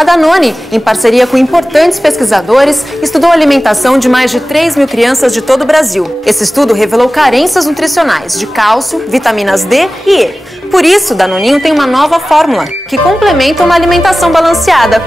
A Danone, em parceria com importantes pesquisadores, estudou a alimentação de mais de 3 mil crianças de todo o Brasil. Esse estudo revelou carências nutricionais de cálcio, vitaminas D e E. Por isso, Danoninho tem uma nova fórmula, que complementa uma alimentação balanceada,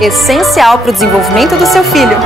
essencial para o desenvolvimento do seu filho.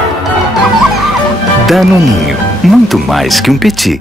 Danoninho, muito mais que um petit.